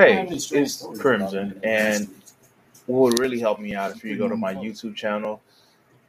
Hey, it's Crimson, and what would really help me out if you go to my YouTube channel,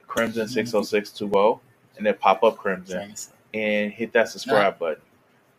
Crimson six oh six two oh, and then pop up Crimson and hit that subscribe button.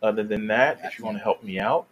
Other than that, if you want to help me out,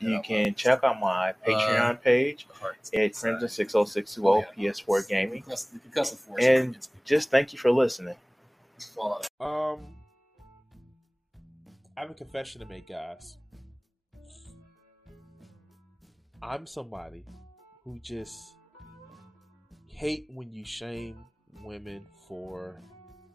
you can check out my Patreon page at Crimson six oh six two oh PS4 Gaming, and just thank you for listening. Um, I have a confession to make, guys. I'm somebody who just hate when you shame women for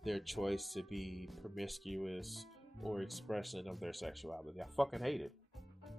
their choice to be promiscuous or expression of their sexuality. I fucking hate it.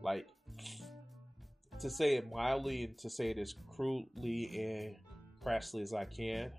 Like to say it mildly and to say it as crudely and crassly as I can.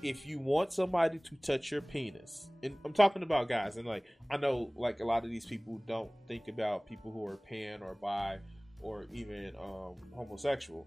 If you want somebody to touch your penis, and I'm talking about guys, and like I know, like a lot of these people don't think about people who are pan or bi or even um, homosexual,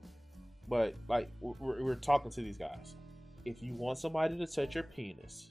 but like we're, we're talking to these guys. If you want somebody to touch your penis,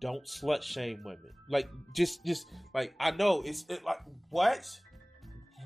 don't slut shame women. Like just just like I know it's it, like what?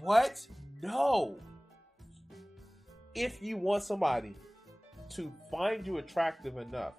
What? No. If you want somebody to find you attractive enough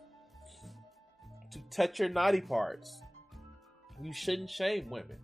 to touch your naughty parts, you shouldn't shame women.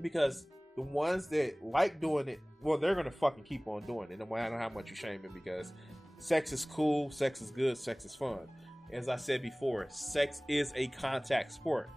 Because the ones that like doing it, well, they're gonna fucking keep on doing it, no matter how much you shame them. Because sex is cool, sex is good, sex is fun. As I said before, sex is a contact sport.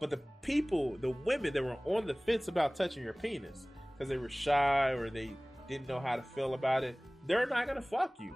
But the people, the women that were on the fence about touching your penis because they were shy or they didn't know how to feel about it, they're not gonna fuck you.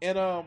And um,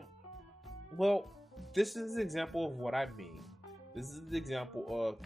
well, this is an example of what I mean. This is an example of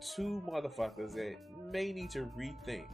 two motherfuckers that may need to rethink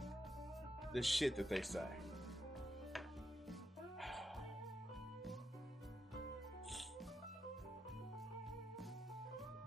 the shit that they say.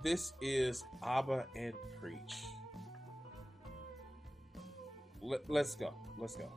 This is Arab and Preach. Let, let's go. Let's go.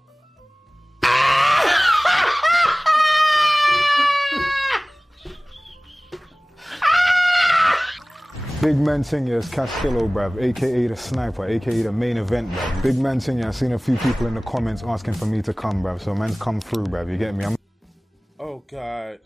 Big man singer is Castillo, bruv, aka the sniper, aka the main event, bruv. Big man singer, I've seen a few people in the comments asking for me to come, bruv. So man's come through, bruv. You get me? I'm Oh God.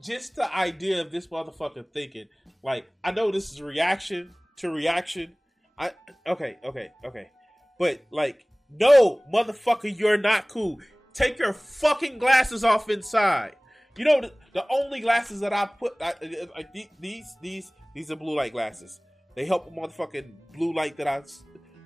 Just the idea of this motherfucker thinking, like, I know this is reaction to reaction. I okay, okay, okay. But like, no, motherfucker, you're not cool. Take your fucking glasses off inside. You know the, the only glasses that I put I, I, I- these these these are blue light glasses. They help a motherfucking blue light that I.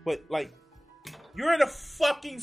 But like, you're in a fucking.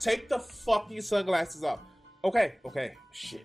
Take the fucking sunglasses off. Okay, okay, shit.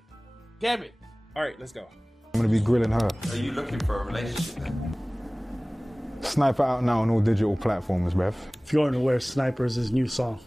Damn it. All right, let's go. I'm gonna be grilling her. Are you looking for a relationship then? Sniper out now on all digital platforms, bruv. If you aren't aware, Snipers is new song.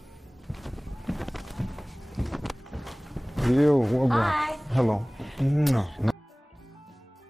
Yo, what about? Hello. No, no.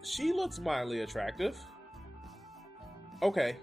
She looks mildly attractive. Okay.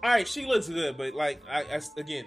All right, she looks good, but like I, I again,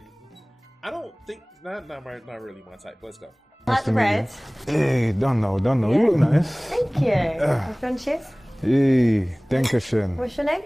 I don't think not not my, not really my type. Let's go. Nice to meet you. Hey, don't know, don't know. You look nice. Thank you. Ah. My friend Shiz. Hey, Dankeschön. What's your name?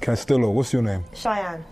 Castillo, what's your name? Cheyenne.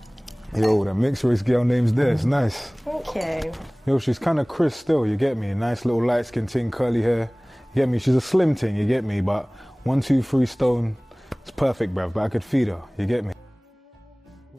Yo, the mixed race girl name's there. It's mm-hmm. nice. Thank you. Yo, she's kind of Chris still, you get me? Nice little light skin thing, curly hair. You get me? She's a slim thing, you get me? But one, two, three stone, it's perfect, bruv. But I could feed her, you get me?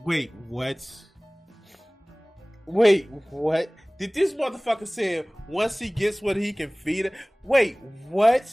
Wait, what? Wait, what? Did this motherfucker say once he gets what he can feed it? Wait, what?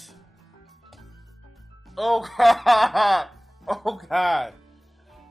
Oh god! Oh god!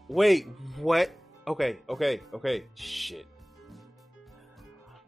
Wait, what? Okay, okay, okay. Shit.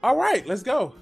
All right, let's go.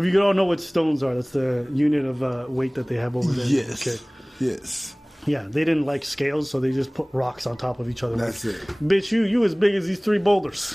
If you don't know what stones are, that's the unit of uh, weight that they have over there. Yes. Okay. Yes. Yeah, they didn't like scales, so they just put rocks on top of each other. That's Like, it. Bitch, you you as big as these three boulders.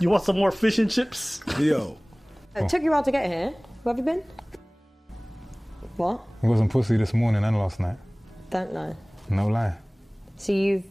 You want some more fish and chips? Yo. It took you a while to get here. Where have you been? What? It wasn't pussy this morning and last night. Don't know. No lie. So you've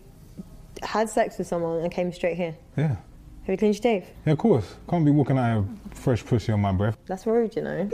had sex with someone and came straight here. Yeah. Have you cleaned your teeth? Yeah, of course. Can't be walking out of fresh pussy on my breath. That's rude, you know.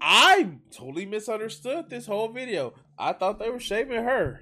I totally misunderstood this whole video. I thought they were shaving her,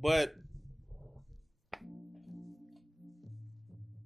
but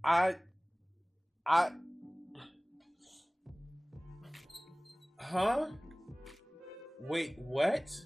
I, I, huh? Wait, what?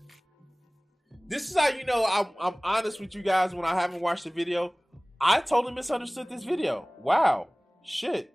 This is how you know I'm, I'm honest with you guys when I haven't watched the video. I totally misunderstood this video. Wow, shit.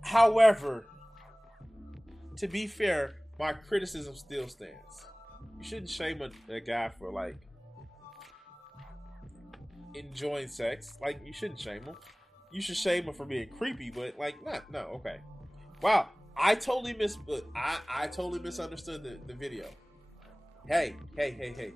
However, to be fair, my criticism still stands. You shouldn't shame a, a guy for like enjoying sex. Like you shouldn't shame him. You should shame him for being creepy, but like not no, okay. Wow. I totally mis I, I totally misunderstood the, the video. Hey, hey, hey, hey.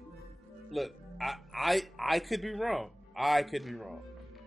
Look, I, I I could be wrong. I could be wrong.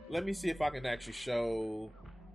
Let me see if I can actually show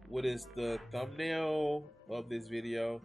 what is the thumbnail of this video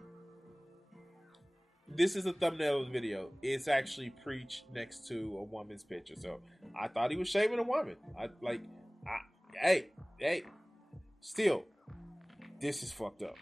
this is a thumbnail of the video. It's actually preached next to a woman's picture. So I thought he was shaving a woman. I like, I, hey, hey, still, this is fucked up.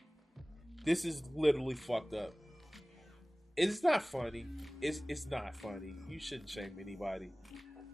This is literally fucked up. It's not funny. It's it's not funny. You shouldn't shame anybody.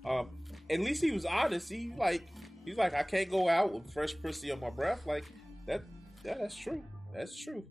Um, at least he was honest. He like he's like I can't go out with fresh pussy on my breath. Like that. Yeah, that's true. That's true.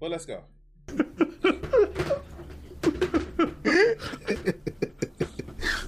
But let's go.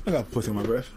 I got pussy in my breath.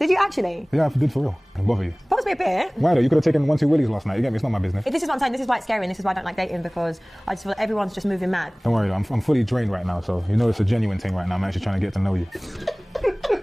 Did you actually? Yeah, I did for real. Can bother you. Bothers me a bit. Why though? You could have taken one, two willies last night. You get me? It's not my business. This is what I'm saying. This is why it's scary, and this is why I don't like dating because I just feel like everyone's just moving mad. Don't worry, though. I'm, I'm fully drained right now, so you know it's a genuine thing right now. I'm actually trying to get to know you.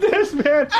this man.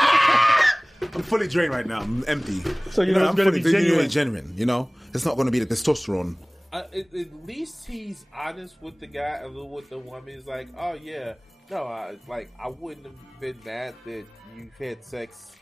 I'm fully drained right now. I'm empty. So you You know, know, I'm gonna fully be genuine. genuine. You know, it's not going to be the testosterone. uh, at, at least he's honest with the guy, a little with the woman. He's like, oh yeah, no, I like I wouldn't have been mad that you've had sex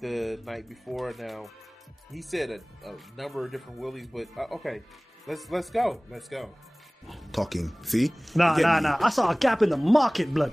the night before. Now he said a, a number of different willies, but uh, okay, let's let's go, let's go. Talking. See? Nah, nah, me? nah. I saw a gap in the market, blood.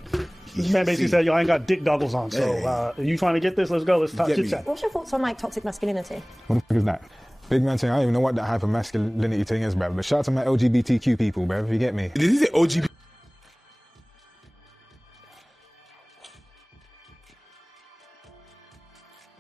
This man basically See? said, "Yo, I ain't got dick goggles on, so Hey. uh, you trying to get this? Let's go. Let's talk Get chit chat." What's your thoughts on like toxic masculinity? What the fuck is that? Big man saying, I don't even know what that hyper masculinity thing is, bruv. But shout out to my LGBTQ people, bruv. If you get me? Did he say OGB?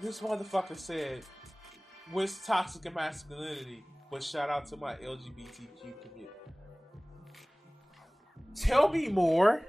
This motherfucker said, "What's toxic masculinity?" But shout out to my LGBTQ community. Tell me more.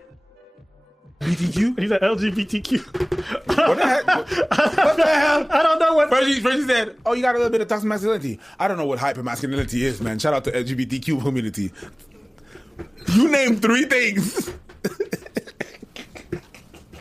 BTQ? He's an LGBTQ. What the heck? What the hell? I don't know what. First he, first he said, "Oh, you got a little bit of toxic masculinity." I don't know what hyper masculinity is, man. Shout out to LGBTQ community. You name three things.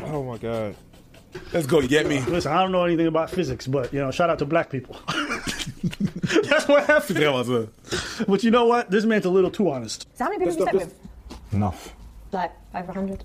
Oh my god. Let's go. Get me? Listen, I don't know anything about physics, but you know, shout out to black people. That's what happened. Yeah, what's up? But you know what? This man's a little too honest. So how many people have you slept with? Enough. Like over hundred.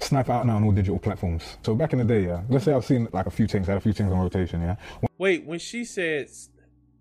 Snipe out now on all digital platforms. So back in the day, yeah, let's say I've seen like a few things, I had a few things on rotation, yeah. Wait, when she said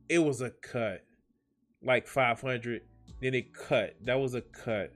it was a cut, like 500, then it cut. That was a cut.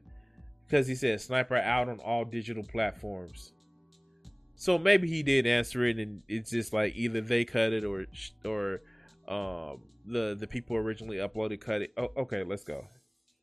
Because he said sniper out on all digital platforms. So maybe he did answer it, and it's just like either they cut it or or um, the the people originally uploaded cut it. Oh, okay, let's go.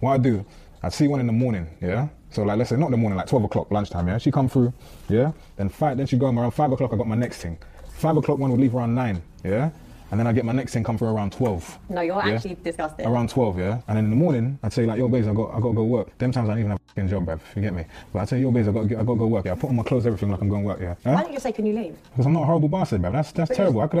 What I do, I see one in the morning, yeah. So like, let's say not in the morning, like twelve o'clock lunchtime, yeah. She come through, yeah. Then five, then she go around five o'clock. I got my next thing. Five o'clock one would leave around nine, yeah. And then I get my next thing come through around twelve. No, you're Yeah. actually disgusting. Around twelve, yeah. And then in the morning, I'd say like, yo, babes, I got, I got to go work. Them times I don't even have a fucking job, bruv. You get me? But I tell you, yo, babes, I got, to I got to go work. Yeah, I put on my clothes, everything like I'm going to work. Yeah. Why Huh? don't you say, "Can you leave"? Because I'm not a horrible bastard, bruv. That's that's terrible. How could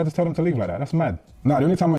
I just tell them to leave like that? That's mad. Nah, the only time I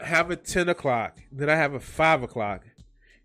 I have a 10 o'clock, then I have a 5 o'clock,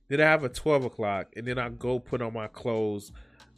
Then I have a twelve o'clock, and then I go put on my clothes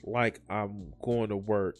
like I'm going to work.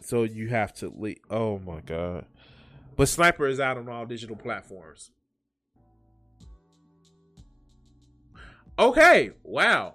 So you have to leave. Oh my god! But Sniper is out on all digital platforms. Okay, wow.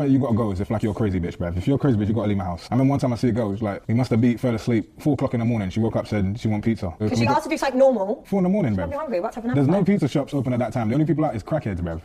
You gotta go as if like you're a crazy bitch, bruv. If you're a crazy bitch, you gotta leave my house. I remember one time I see a girl, it was like, we must have beat, fell asleep, four o'clock in the morning. She woke up, said she want pizza. Because she we asked to do something normal. Four in the morning, Probably bruv. hungry. What's happening? There's no pizza shops open at that time. The only people out is crackheads, bruv.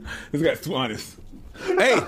This guy's too honest. Hey,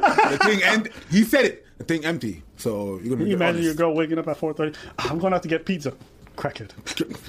the thing and he said it. The thing empty. So you're gonna Can you imagine honest. your girl waking up at 4.30? "Ah, I'm going out to get pizza. Crack it.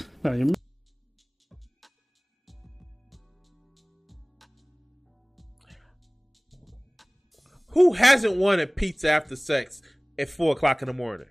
no, you Who hasn't wanted pizza after sex at four o'clock in the morning?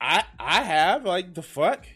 I I have. Like the fuck?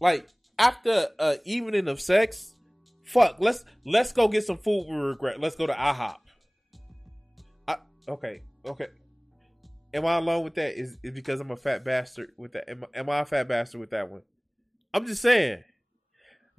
Like after a evening of sex, fuck. Let's let's go get some food we regret. Let's go to IHOP. I, okay, okay. Am I alone with that? Is is because I'm a fat bastard with that? Am, am I a fat bastard with that one? I'm just saying.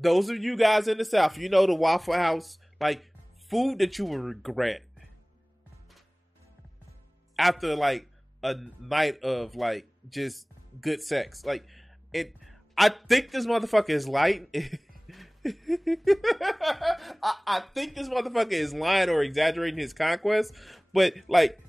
Those of you guys in the South, you know the Waffle House, like food that you will regret after like a night of like just good sex. Like it I think this motherfucker is light. I, I think this motherfucker is lying or exaggerating his conquest, but like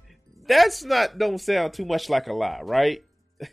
that's not don't sound too much like a lie, right? All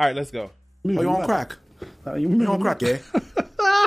right, let's go. Oh, you on crack? Uh, you, You on crack, yeah?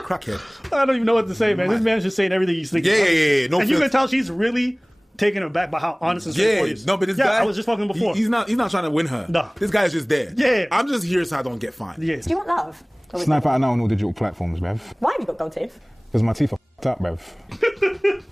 Crackhead. I don't even know what to say, man. This man's just saying everything he's thinking. Yeah, yeah, yeah, yeah. No and you can tell she's really taken aback by how honest and Yeah, straightforward he is. no, but this yeah, guy. I was just fucking before. he- he's not. He's not trying to win her. No. this guy's just there. Yeah. I'm just here so I don't get fined. yes. Do you want love? Or would Snipe out now on all digital platforms, bruv. Why have you got gold teeth? Because my teeth are f***ed up, bruv.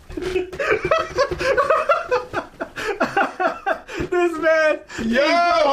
This man, yo,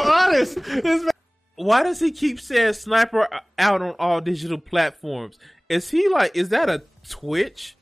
honest. This man. Why does he keep saying sniper out on all digital platforms? Is he like is that a Twitch?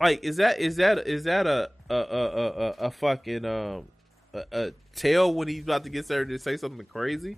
Like is that is that is that a a a a, a, a fucking um a, a tail when he's about to get started to say something crazy?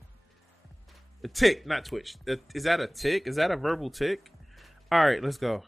A tic, not Twitch. Is that a tic? Is that a verbal tic? All right, let's go.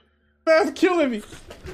Man's killing me.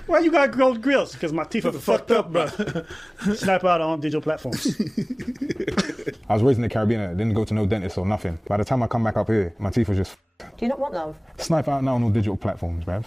Why you got gold grills? Because my teeth are fucked up, bro. Snap out on digital platforms. I was raised in the Caribbean. I didn't go to no dentist or nothing. By the time I come back up here, my teeth are just Do you not want love? snipe out now on all digital platforms, bruv.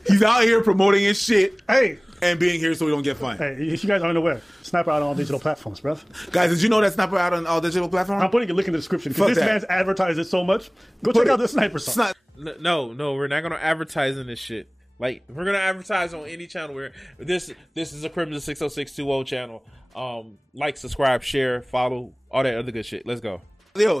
He's out here promoting his shit hey, and being here so we don't get fined. hey, if you guys aren't aware, Snap out on all digital platforms, bro. Guys, did you know that Sniper out on all digital platforms? I'm putting a link in the description because this that. man's advertised it so much. Go Put check out it- the sniper song. It's not. No, no, we're not gonna advertise in this shit. Like, we're gonna advertise on any channel, where this this is a Crimson six hundred six two zero channel. Um, like, subscribe, share, follow, all that other good shit. Let's go. Yo,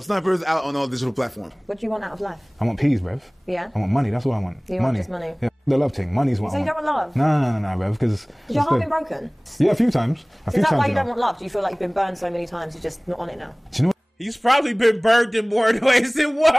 Sniper's out on all digital platforms. What do you want out of life? I want peas, bruv. Yeah? I want money. That's what I want. You want money. just money? Yeah, the love thing. Money's what So I you want. don't want love? No, no, no, no, bruv. Because Has your heart been broken? yeah, a few times. A Is few that times. why you you don't want love? Do you feel like you've been burned so many times you're just not on it now? Do you know He's probably been burned in more ways than one.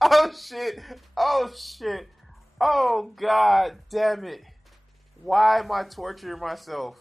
oh shit! Oh shit! Oh god damn it! Why am I torturing myself?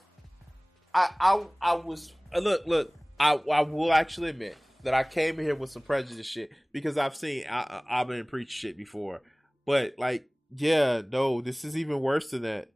I I I was uh, look look. I I will actually admit that I came here with some prejudice shit because I've seen I, I, I've been preach shit before, but like yeah, no, this is even worse than that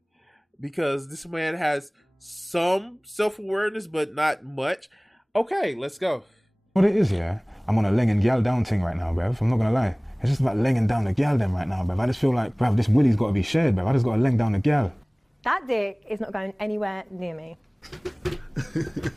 because this man has some self awareness but not much. Okay, let's go. what it is? Yeah, I'm on a laying and gal down thing right now, bruv. I'm not gonna lie. It's just about laying down the gal them right now, bruv. I just feel like, bruv, this willy's got to be shared, bruv. I just got to laying down the gal. That dick is not going anywhere near me.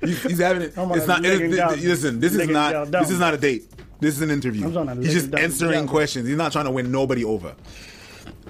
He's, he's having it. I'm It's not. it- it- listen, this is licking down not. This is not a date. This is an interview. I'm on a He's just answering down. questions. He's not trying to win nobody over.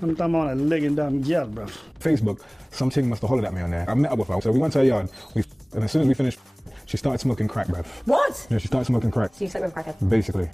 I'm, I'm on a legging down gal, bro. Facebook, something must have hollered at me on there. I met up with her, so we went to her yard. We, and as soon as we finished, she started smoking crack, bruv. What? Yeah, she started smoking crack, So you slept with a crackhead? basically.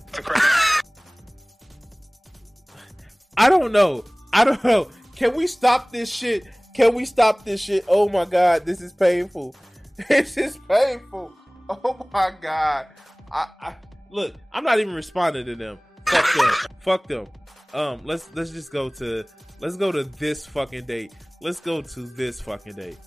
I don't know. I don't know. Can we stop this shit? Can we stop this shit? Oh my god, this is painful. This is painful. Oh my god. I, I look. I'm not even responding to them. Fuck them. Fuck them. Um, let's let's just go to let's go to this fucking date. Let's go to this fucking date.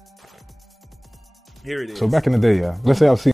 Here it is. So back in the day, yeah, let's say I've seen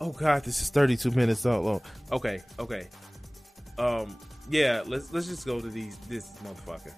Oh god, this is 32 minutes so long. Okay, okay. Um, yeah, let's let's just go to these this motherfucker.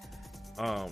Um,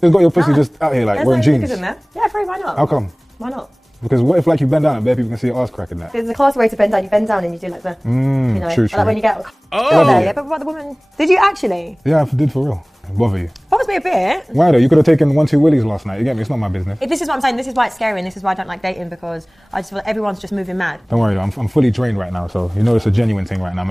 Just got your pussy just out here like There's wearing no jeans. knickers in there. Yeah, free. Why not? How come? Why not? Because what if like you bend down and bare people can see your ass cracking that? There's a class way to bend down. You bend down and you do like the, Mm, you know, true, like true. when you get. Oh. there, yeah, but what the woman? Did you actually? Yeah, I did for real. Bother you. Bothers me a bit. Why though? You could have taken one, two willies last night. You get me? It's not my business. If this is what I'm saying. This is why it's scary, and this is why I don't like dating because I just feel like everyone's just moving mad. Don't worry though. I'm, I'm fully drained right now, so you know it's a genuine thing right now. I'm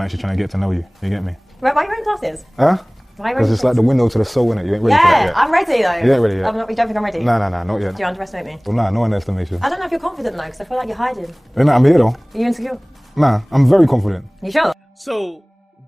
actually trying to get to know you. You get me? Right, why are you wearing glasses? Huh? Why Because it's like the window to the soul, innit? You ain't ready yeah, for that yet. I'm ready though. You ain't ready yet. I'm not, you don't think I'm ready? Nah, nah, nah, not yet. Do you underestimate me? Well, nah, no underestimation. I don't know if you're confident though, because I feel like you're hiding. Nah, I'm here though. Are you insecure? Nah, I'm very confident. You sure? So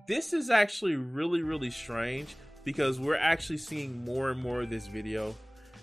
this is actually really, really strange because we're actually seeing more and more of this video.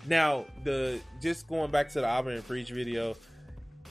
Now, the just going back to the Arab and Preach video,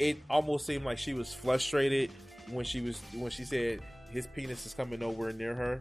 it almost seemed like she was frustrated when she was when she said his penis is coming nowhere near her.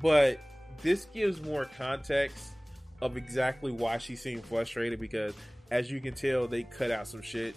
But this gives more context of exactly why she seemed frustrated because as you can tell they cut out some shit.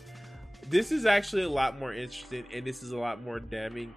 This is actually a lot more interesting and this is a lot more damning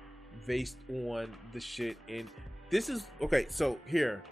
based on the shit. And this is okay so here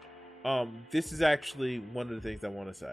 um this is actually one of the things i want to say.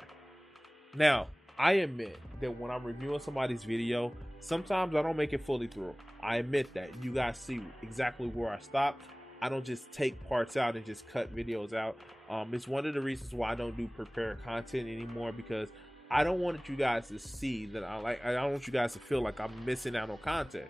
Now i admit that when i'm reviewing somebody's video sometimes i don't make it fully through. I admit that. You guys see exactly where i stopped i don't just take parts out and just cut videos out um it's one of the reasons why i don't do prepared content anymore because i don't want you guys to see that i like i don't want you guys to feel like i'm missing out on content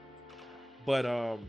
but um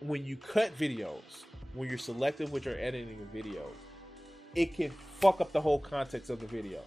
when you cut videos, when you're selective with your editing of videos, it can fuck up the whole context of the video.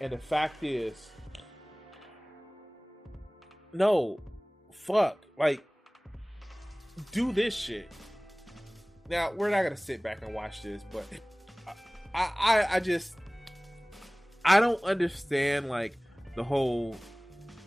And the fact is, no, fuck, like, do this shit. Now we're not gonna sit back and watch this, but I, I, I just, I don't understand like the whole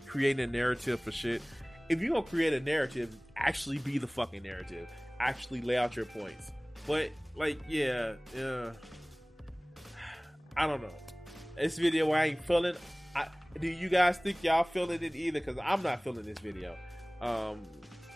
creating a narrative for shit. If you're gonna create a narrative, actually be the fucking narrative. Actually lay out your points. But like, yeah, yeah. I don't know. This video I ain't feeling. I, do you guys think y'all feeling it either? Because I'm not feeling this video. Um,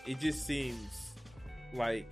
it just seems like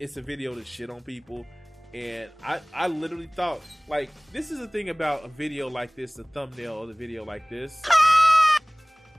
it's a video to shit on people. And I, I literally thought, like, this is the thing about a video like this, the thumbnail of the video like this,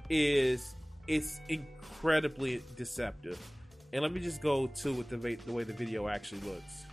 is it's incredibly deceptive. And let me just go to with the way, the way the video actually looks.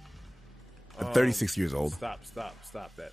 I'm Um, 36 years old. Stop, stop, stop that.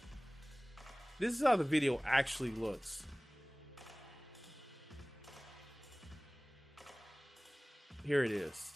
This is how the video actually looks. Here it is.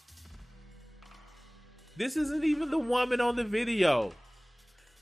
This isn't even the woman on the video.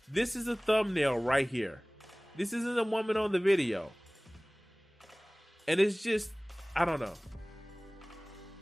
This is a thumbnail right here. This isn't the woman on the video. And it's just I don't know.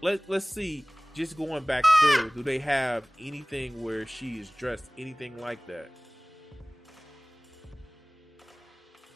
Let let's see just going back through, do they have anything where she is dressed anything like that?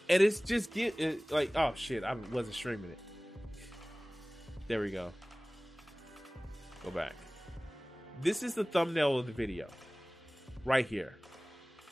And it's just get it, like oh shit, I wasn't streaming it. There we go. Go back. This is the thumbnail of the video. Right here.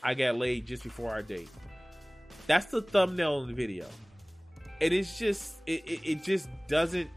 I got laid just before our date. That's the thumbnail of the video. And it's just it, it, it just doesn't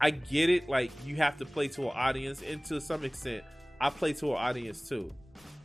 I get it, like you have to play to an audience, and to some extent, I play to an audience too.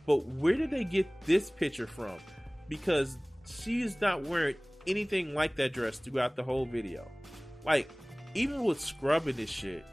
But where did they get this picture from? Because she is not wearing anything like that dress throughout the whole video. Like, even with scrubbing this shit,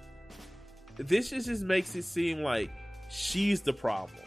this just, just makes it seem like she's the problem.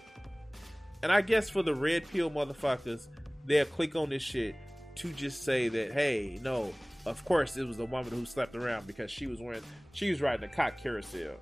And I guess for the red pill motherfuckers, they'll click on this shit to just say that, hey, no, of course it was a woman who slept around because she was wearing, she was riding a cock carousel.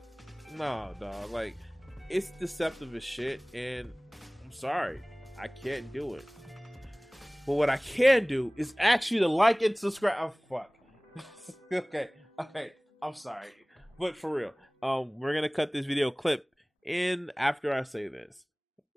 No, dog, like it's deceptive as shit, and I'm sorry, I can't do it. But what I can do is ask you to like and subscribe. Oh fuck. okay, okay, I'm sorry, but for real, um, we're gonna cut this video clip in after I say this.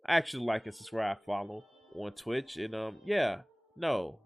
Actually, like and subscribe, follow on Twitch, and um, yeah, no,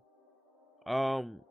um,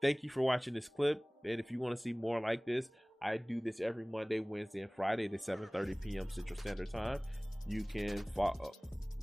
thank you for watching this clip. And if you want to see more like this, I do this every Monday, Wednesday, and Friday at 7:30 p.m. Central Standard Time. You can fo-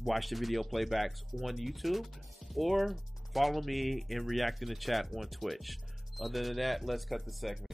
watch the video playbacks on YouTube or follow me and react in the chat on Twitch. Other than that, let's cut the segment.